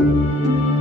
Música